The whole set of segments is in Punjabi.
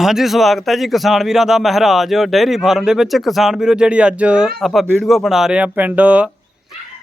ਹਾਂਜੀ, ਸਵਾਗਤ ਹੈ ਜੀ ਕਿਸਾਨ ਵੀਰਾਂ ਦਾ ਮਹਾਰਾਜ। ਡੇਅਰੀ ਫਾਰਮ ਦੇ ਵਿੱਚ ਕਿਸਾਨ ਵੀਰੋ, ਜਿਹੜੀ ਅੱਜ ਆਪਾਂ ਵੀਡੀਓ ਬਣਾ ਰਹੇ ਹਾਂ ਪਿੰਡ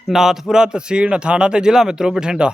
ਨਾਥਪੁਰਾ ਤਹਿਸੀਲ ਨਥਾਣਾ ਤੇ ਜ਼ਿਲ੍ਹਾ ਮਿੱਤਰੋ ਬਠਿੰਡਾ।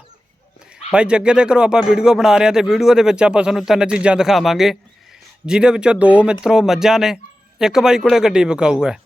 ਭਾਈ, ਜੱਗੇ ਦੇ ਘਰੋਂ ਆਪਾਂ ਵੀਡੀਓ ਬਣਾ ਰਹੇ ਹਾਂ ਤੇ ਵੀਡੀਓ ਦੇ ਵਿੱਚ ਆਪਾਂ ਤੁਹਾਨੂੰ ਤਿੰਨ ਚੀਜ਼ਾਂ ਦਿਖਾਵਾਂਗੇ, ਜਿਹਦੇ ਵਿੱਚੋਂ ਦੋ ਮਿੱਤਰੋ ਮੱਝਾਂ ਨੇ, ਇੱਕ ਬਾਈ ਕੋਲੇ ਗੱਡੀ ਬਕਾਊ ਹੈ।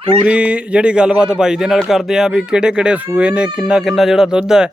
ਪੂਰੀ ਜਿਹੜੀ ਗੱਲਬਾਤ ਬਾਈ ਦੇ ਨਾਲ ਕਰਦੇ ਆ ਵੀ ਕਿਹੜੇ ਕਿਹੜੇ ਸੂਏ ਨੇ ਕਿੰਨਾ ਕਿੰਨਾ ਜਿਹੜਾ ਦੁੱਧ ਹੈ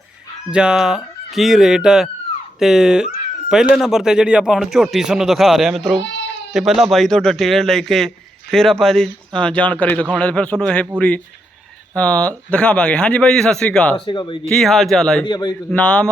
ਜਾਂ ਕੀ ਰੇਟ ਹੈ ਤੇ ਪਹਿਲੇ ਨੰਬਰ ਤੇ ਜਿਹੜੀ ਆਪਾਂ ਹੁਣ ਝੋਟੀ ਤੁਹਾਨੂੰ ਦਿਖਾ ਰਹੇ ਮਿੱਤਰੋ ਤੇ ਪਹਿਲਾਂ ਬਾਈ ਤੋਂ ਡਿਟੇਲ ਲੈ ਕੇ ਫਿਰ ਆਪਾਂ ਇਹਦੀ ਜਾਣਕਾਰੀ ਦਿਖਾਉਣੀ ਤੇ ਫਿਰ ਤੁਹਾਨੂੰ ਇਹ ਪੂਰੀ ਦਿਖਾਵਾਂਗੇ। ਹਾਂਜੀ ਬਾਈ ਜੀ ਸਤਿ ਸ੍ਰੀ ਅਕਾਲ। ਸਤਿ ਸ਼੍ਰੀ ਅਕਾਲ ਬਾਈ ਜੀ। ਕੀ ਹਾਲ ਚਾਲ ਹੈ ਜੀ? ਵਧੀਆ ਬਾਈ ਤੁਸੀਂ? ਨਾਮ?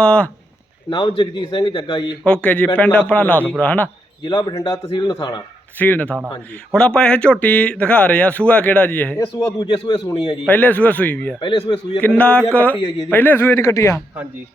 ਨਾਮ ਜਗਜੀਤ ਸਿੰਘ ਜੱਗਾ ਜੀ। ਓਕੇ ਜੀ ਪਿੰਡ ਆਪਣਾ। ਨਾਥਪੁਰਾ ਹਨਾ? ਜ਼ਿਲ੍ਹਾ ਬਠਿੰਡਾ ਤਹਿਸੀਲ ਨਥਾਣਾ। ਤਹਿਸੀਲ ਨਥਾਣਾ। ਹੁਣ ਆਪਾਂ ਇਹ ਝੋਟੀ ਦਿਖਾ ਰਹੇ ਆ ਸੂਆ ਕਿਹੜਾ ਜੀ ਇਹ? ਇਹ ਸੂਆ ਦੂਜੇ ਸੂਏ ਸੁਣੀ ਹੈ ਜੀ। ਪਹਿਲੇ ਸੂਏ ਸੂਈ ਵੀ ਆ ਪਹਿਲੇ ਸੂਏ ਸੂਈ ਕਿੰਨਾ। ਪਹਿਲੇ ਸੂਏ ਦੀ ਕੱਟੀ ਆ? ਹਾਂਜੀ।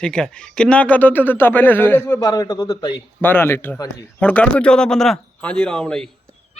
ਠੀਕ ਹੈ। ਕਿੰਨਾ ਕੁ ਦੁੱਧ ਦਿੱਤਾ ਪਹਿਲੇ ਸੂਏ ਸੂਏ 12 ਲੀਟਰ ਦੁੱਧ ਦਿੱਤਾ ਜੀ। 12 ਲੀਟਰ। ਹਾਂਜੀ। ਹੁਣ ਕਰ ਦੂ 14 15 ਹਾਂਜੀ ਆਰਾਮ ਨਾਲ ਜੀ।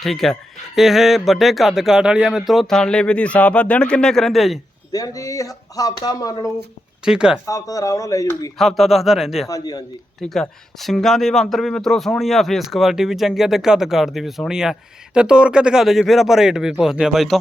ਠੀਕ ਹੈ। ਇਹ ਵੱਡੇ ਕੱਦ ਕਾਠ ਵਾਲੀ ਆ ਮਿੱਤਰੋ ਥਾਂਲੇ ਵੀ ਦੀ ਸਾਫ਼ ਆ। ਦਿਨ ਕਿੰਨੇ ਰਹਿੰਦੇ ਆ ਜੀ? ਦਿਨ ਜੀ ਹਫਤਾ ਮੰਨ ਲਓ। ਠੀਕ ਹੈ। ਹਫਤਾ ਦਾ ਆਰਾਮ ਨਾਲ ਲੈ ਜਾਊਗੀ। ਹਫਤਾ ਦਸਦਾ ਰਹਿੰਦੇ ਆ। ਹਾਂਜੀ ਹਾਂਜੀ। ਠੀਕ ਹੈ। ਸਿੰਗਾਂ ਦੀ ਬੰਤਰ ਵੀ ਮਿੱਤਰੋ ਸੋਹਣੀ ਆ ਫੇਸ ਕੁਆਲਿਟੀ ਵੀ ਚੰਗੀ ਆ ਤੇ ਕੱਦ ਕਾਠ ਦੀ ਵੀ ਸੋਹਣੀ ਆ। ਤੇ ਤੋੜ ਕੇ ਦਿਖਾ ਦਿਓ ਜੀ ਫਿਰ ਆਪਾਂ ਰੇਟ ਵੀ ਪੁੱਛਦੇ ਆ ਬਾਈ ਤੋਂ।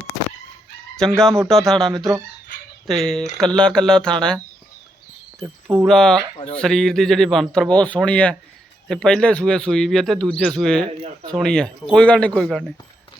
ਚੰਗਾ ਮੋਟਾ ਥਾਣਾ ਮਿੱਤਰੋ। ਤੇ ਕੱਲਾ ਕੱਲਾ ਥਾਣਾ ਤੇ ਪੂਰਾ ਸਰੀਰ ਦੀ ਜਿਹੜੀ ਬਣਤਰ ਬਹੁਤ ਸੋਹਣੀ ਹੈ ਤੇ ਪਹਿਲੇ ਸੂਏ ਸੂਈ ਵੀ ਹੈ ਤੇ ਦੂਜੇ ਸੂਏ ਸੋਹਣੀ ਹੈ। ਕੋਈ ਗੱਲ ਨਹੀਂ ਕੋਈ ਗੱਲ ਨਹੀਂ।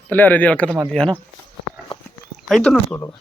ਤਲਿਆਰੇ ਦੀ ਹਲਕਤ ਮੰਦੀ ਹੈ ਨਾ। ਇਧਰ ਨੂੰ ਤੋਲੋ।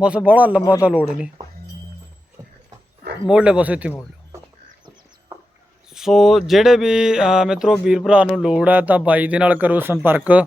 ਬਸ ਬੜਾ ਲੰਮਾ ਤਾਂ ਲੋੜ ਨਹੀਂ। ਮੋੜ ਲੈ ਬਸ ਇੱਥੇ ਮੋੜ ਲਓ ਸੋ ਜਿਹੜੇ ਵੀ ਅਹ, ਮਿੱਤਰੋ ਵੀਰ ਭਰਾ ਨੂੰ ਲੋੜ ਹੈ ਤਾਂ ਬਾਈ ਦੇ ਨਾਲ ਕਰੋ ਸੰਪਰਕ।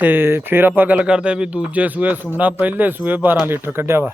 ਤੇ ਫਿਰ ਆਪਾਂ ਗੱਲ ਕਰਦੇ ਹਾਂ ਵੀ ਦੂਜੇ ਸੂਏ ਸੁਣਨਾ ਪਹਿਲੇ ਸੂਏ 12 ਲੀਟਰ ਕੱਢਿਆ ਵਾ।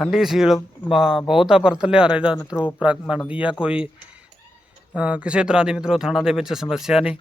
ਠੰਡੀ ਸੀਲ ਬਹੁਤ ਆ ਪਰ ਧਲਿਆਰੇ ਦਾ ਮਿੱਤਰੋ ਬਣਦੀ ਆ ਕੋਈ ਕਿਸੇ ਤਰ੍ਹਾਂ ਦੀ ਮਿੱਤਰੋ ਥਾਣਾ ਦੇ ਵਿੱਚ ਸਮੱਸਿਆ ਨਹੀਂ।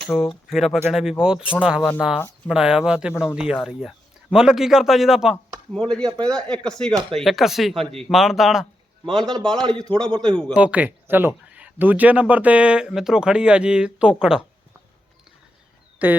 ਸੋ ਫਿਰ ਆਪਾਂ ਕਹਿੰਦੇ ਵੀ ਬਹੁਤ ਸੋਹਣਾ ਹਵਾਨਾ ਬਣਾਇਆ ਵਾ ਤੇ ਬਣਾਉਂਦੀ ਆ ਰਹੀ ਆ। ਮੁੱਲ ਕੀ ਕਰਤਾ ਜਿਹਦਾ ਆਪਾਂ? ਮੁੱਲ ਜੀ ਆਪਾਂ ਇਹਦਾ 180 ਕਰਤਾ ਜੀ। 180 ਹਾਂਜੀ। ਮਾਨਤਾਨ? ਮਾਨਦਾਨ ਬਾਹਲਾ ਵਾਲੀ ਜੀ ਥੋੜਾ ਬਹੁਤਾ ਹੀ ਹੋਊਗਾ। ਓਕੇ ਚਲੋ। ਦੂਜੇ ਨੰਬਰ ਤੇ ਮਿੱਤਰੋ ਖੜੀ ਆ ਜੀ ਤੋਕੜ। ਤੇ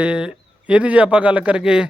ਇਹਦੀ ਜੇ ਆਪਾਂ ਗੱਲ ਕਰੀਏ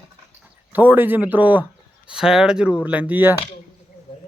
ਥੋੜੀ ਜਿਹੀ ਮਿੱਤਰੋ ਸਾਈਡ ਜ਼ਰੂਰ ਲੈਂਦੀ ਆ।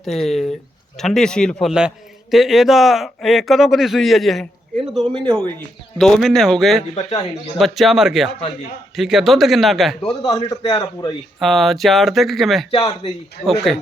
ਤੇ ਠੰਡੀ ਸੀਲ ਫੁੱਲ ਹੈ। ਤੇ ਇਹਦਾ ਇਹ ਕਦੋਂ ਕਦੀ ਸੂਈ ਹੈ ਜੀ ਇਹ? ਇਹਨੂੰ 2 ਮਹੀਨੇ ਹੋ ਗਏ ਜੀ। 2 ਮਹੀਨੇ ਹੋ ਗਏ। ਜੀ ਬੱਚਾ ਹੈ ਨਹੀਂ। ਬੱਚਾ ਮਰ ਗਿਆ। ਹਾਂਜੀ। ਠੀਕ ਹੈ ਦੁੱਧ ਕਿੰਨਾ ਕੁ ਹੈ? ਦੁੱਧ 10 ਲੀਟਰ ਤਿਆਰ ਆ ਪੂਰਾ ਜੀ। ਆ ਚਾੜ ਤੇ ਕਿ ਕਿਵੇਂ? ਝਾਟ ਦੇ ਜੀ ਓਕੇ।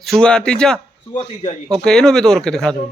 ਸੂਆ ਤੀਜਾ? ਸੂਆ ਤੀਜਾ ਜੀ। ਓਕੇ ਇਹਨੂੰ ਵੀ ਤੋੜ ਕੇ ਦਿਖਾ ਦਿਓ।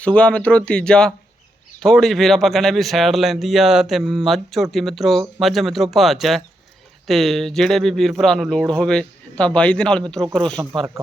ਸੂਆ ਮਿੱਤਰੋ ਤੀਜਾ। ਥੋੜੀ ਫਿਰ ਆਪਾਂ ਕਹਿੰਦੇ ਵੀ ਸਾਈਡ ਲੈਂਦੀ ਆ ਤੇ ਮੱਝ ਝੋਟੀ ਮਿੱਤਰੋ ਮੱਝ ਮਿੱਤਰੋ ਭਾਜ ਹੈ। ਤੇ ਜਿਹੜੇ ਵੀ ਵੀਰ ਭਰਾ ਨੂੰ ਲੋੜ ਹੋਵੇ ਤਾਂ ਬਾਈ ਦੇ ਨਾਲ ਮਿੱਤਰੋ ਕਰੋ ਸੰਪਰਕ।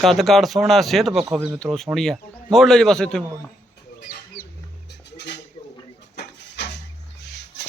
ਕੱਦ ਕਾਠ ਸੋਹਣਾ ਸਿਹਤ ਪੱਖੋਂ ਵੀ ਮਿੱਤਰੋ ਸੋਹਣੀ ਆ। ਮੋੜ ਲਓ ਜੀ ਬਸ ਇੱਥੇ ਮੋੜ ਲਓ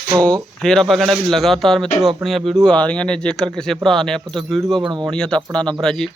ਸੋ ਫਿਰ ਆਪਾਂ ਕਹਿੰਦੇ ਵੀ ਲਗਾਤਾਰ ਮਿੱਤਰੋ ਆਪਣੀਆਂ ਵੀਡੀਓ ਆ ਰਹੀਆਂ ਨੇ। ਜੇਕਰ ਕਿਸੇ ਭਰਾ ਨੇ ਆਪਾਂ ਤੋਂ ਵੀਡੀਓ ਬਣਵਾਉਣੀ ਆ ਤਾਂ ਆਪਣਾ ਨੰਬਰ ਹੈ ਜੀ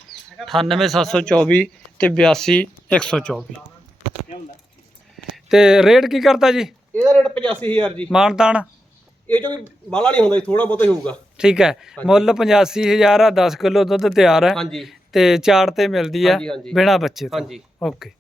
98724 ਤੇ 82124 ਤੇ ਰੇਟ ਕੀ ਕਰਤਾ ਜੀ? ਇਹਦਾ ਰੇਟ 85000 ਜੀ। ਮਾਨਤਾਨ ਇਹ ਚੋਂ ਵੀ ਬਾਲਾ ਨਹੀਂ ਹੁੰਦਾ ਜੀ ਥੋੜਾ ਬਹੁਤਾ ਹੀ ਹੋਊਗਾ। ਠੀਕ ਹੈ। ਮੁੱਲ 85000 ਆ 10 ਕਿਲੋ ਦੁੱਧ ਤਿਆਰ ਹੈ। ਹਾਂਜੀ। ਤੇ ਚਾੜ ਤੇ ਮਿਲਦੀ ਹਾਂਜੀ, ਹਾਂਜੀ। ਬਿਨਾ ਬੱਚੇ ਤੋਂ। ਹਾਂਜੀ। ਓਕੇ।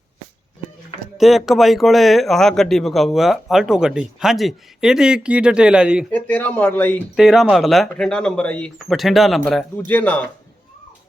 ਤੇ ਇੱਕ ਬਾਈ ਕੋਲੇ ਆਹ ਗੱਡੀ ਵਿਕਾਊ ਆ ਆਲਟੋ ਗੱਡੀ। ਹਾਂਜੀ ਇਹਦੀ ਕੀ ਡਿਟੇਲ ਹੈ ਜੀ? ਇਹ 13 ਮਾਡਲ ਆ ਜੀ। 13 ਮਾਡਲ ਹੈ ਬਠਿੰਡਾ ਨੰਬਰ ਆ ਜੀ। ਬਠਿੰਡਾ ਨੰਬਰ ਹੈ ਦੂਜੇ ਨਾਂ।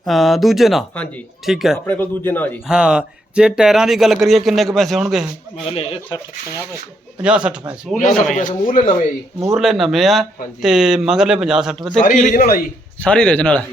ਅਹ ਦੂਜੇ ਨਾਂ। ਹਾਂਜੀ। ਠੀਕ ਹੈ। ਆਪਣੇ ਕੋਲ ਦੂਜੇ ਨਾਂ ਜੀ। ਹਾਂ ਜੇ ਟਾਇਰਾਂ ਦੀ ਗੱਲ ਕਰੀਏ ਕਿੰਨੇ ਕੁ ਪੈਸੇ ਹੋਣਗੇ ਮਗਲੇ 60 50 ਪੈਸੇ। 50 60 ਪੈਸੇ। ਮੂਲੇ ਨਵੇਂ ਆ। ਮੂਲੇ ਨਵੇਂ ਆ ਜੀ। ਮੂਰਲੇ ਨਵੇਂ ਆ ਹਾਂਜੀ। ਤੇ ਮਗਰਲੇ 50 60 ਪੈਸੇ। ਤੇ ਸਾਰੀ ਕੀ ਆ ਜੀ। ਸਾਰੀ ਰੀਜਨਲ ਹੈ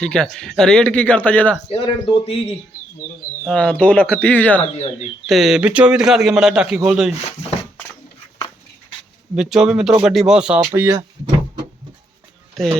ਠੀਕ ਹੈ। ਰੇਟ ਕੀ ਕਰਤਾ ਜੀ ਇਹਦਾ? ਇਹਦਾ ਰੇਟ 230 ਜੀ। 2 ਲੱਖ 30 ਹਜ਼ਾਰ। ਹਾਂਜੀ ਹਾਂਜੀ। ਤੇ ਵਿੱਚੋਂ ਵੀ ਦਿਖਾ ਦਈਏ ਮੜਾ ਟਾਕੀ ਖੋਲ ਦਿਓ ਜੀ। ਵਿੱਚੋਂ ਵੀ ਮਿੱਤਰੋ ਗੱਡੀ ਬਹੁਤ ਸਾਫ਼ ਪਈ ਹੈ। ਤੇ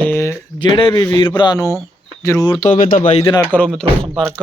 ਜਿਹੜੇ ਵੀ ਵੀਰ ਭਰਾ ਨੂੰ ਜ਼ਰੂਰਤ ਹੋਵੇ ਤਾਂ ਬਾਈ ਦੇ ਨਾਲ ਕਰੋ ਮਿੱਤਰੋ ਸੰਪਰਕ।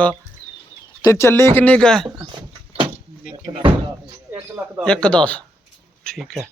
ਤੇ ਚੱਲੀ ਕਿੰਨੀ ਕੁ ਹੈ? 1 ਲੱਖ ਦਾ 1 10 ਠੀਕ ਹੈ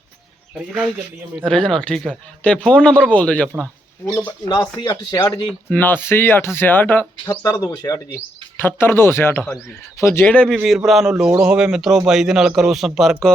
ਚੱਲੀ ਰੀਜਨਲ ਠੀਕ ਹੈ। ਤੇ ਫੋਨ ਨੰਬਰ ਬੋਲ ਦਿਓ ਜੀ ਆਪਣਾ। ਫੋਨ 79866 ਜੀ। 79866 78266 ਜੀ। 78266 ਹਾਂਜੀ। ਸੋ ਜਿਹੜੇ ਵੀ ਵੀਰ ਭਰਾ ਨੂੰ ਲੋੜ ਹੋਵੇ ਮਿੱਤਰੋ ਬਾਈ ਦੇ ਨਾਲ ਕਰੋ ਸੰਪਰਕ।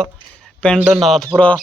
ਪਿੰਡ ਨਾਥਪੁਰਾ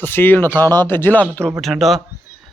ਤਹਿਸੀਲ ਨਥਾਣਾ ਤੇ ਜ਼ਿਲ੍ਹਾ ਮਿੱਤਰੋ ਬਠਿੰਡਾ।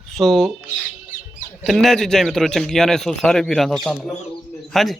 ਸੋ ਤਿੰਨੇ ਚੀਜ਼ਾਂ ਮਿੱਤਰੋ ਚੰਗੀਆਂ ਨੇ ਸੋ ਸਾਰੇ ਵੀਰਾਂ ਦਾ ਧੰਨਵਾਦ। ਹਾਂਜੀ।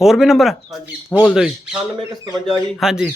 ਹੋਰ ਵੀ ਨੰਬਰ? ਹਾਂਜੀ। ਬੋਲ ਦਿਓ ਜੀ। 9157 ਜੀ। ਹਾਂਜੀ।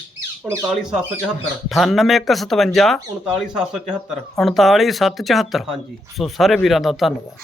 39774 98157 39774 39774 ਹਾਂਜੀ। ਸੋ ਸਾਰੇ ਵੀਰਾਂ ਦਾ ਧੰਨਵਾਦ।